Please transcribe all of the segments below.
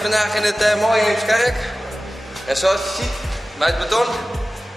vandaag in het uh, mooie Heemskerk. En zoals je ziet, bij het beton,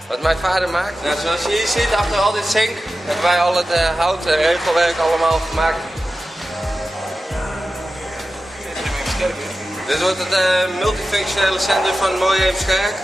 wat mijn vader maakt. Nou, zoals je hier ziet, achter al dit zink, hebben wij al het uh, hout en regelwerk allemaal gemaakt. Dit wordt het uh, multifunctionele centrum van het mooie Heemskerk.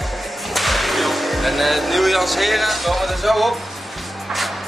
En uh, het nieuwe Jans Heren komen er zo op.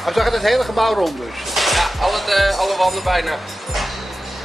Hij zag het hele gebouw rond dus. Ja, al het, uh, alle wanden bijna.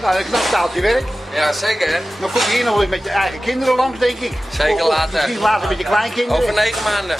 Nou, een knap staaltje werk. Ja, zeker hè. Dan kom je hier nog eens met je eigen kinderen langs, denk ik. Zeker of, later. Misschien later met je kleinkinderen. Over negen maanden.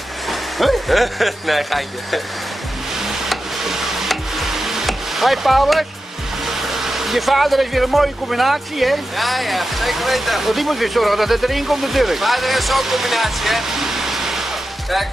Huh? nee, geintje. Hi Paulus. Je vader is weer een mooie combinatie, hè? Ja, ja, zeker weten. Want die moet weer zorgen dat het erin komt natuurlijk. Vader is zo'n combinatie, hè. Kijk.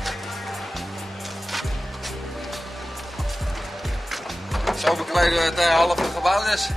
Zo bekleden we het uh, halve gebouw dus.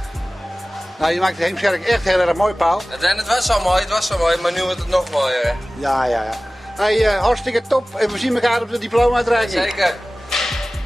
Nou, je maakt het Heemskerk echt heel erg mooi, Paul. Het, en het was zo mooi, het was zo mooi, maar nu wordt het nog mooier. Ja, ja, ja. Hey, uh, hartstikke top. En we zien elkaar op de diploma-uitreiking. Zeker.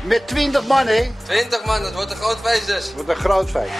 Met 20 man, hè? 20 man, het wordt een groot feest dus. Het wordt een groot feest.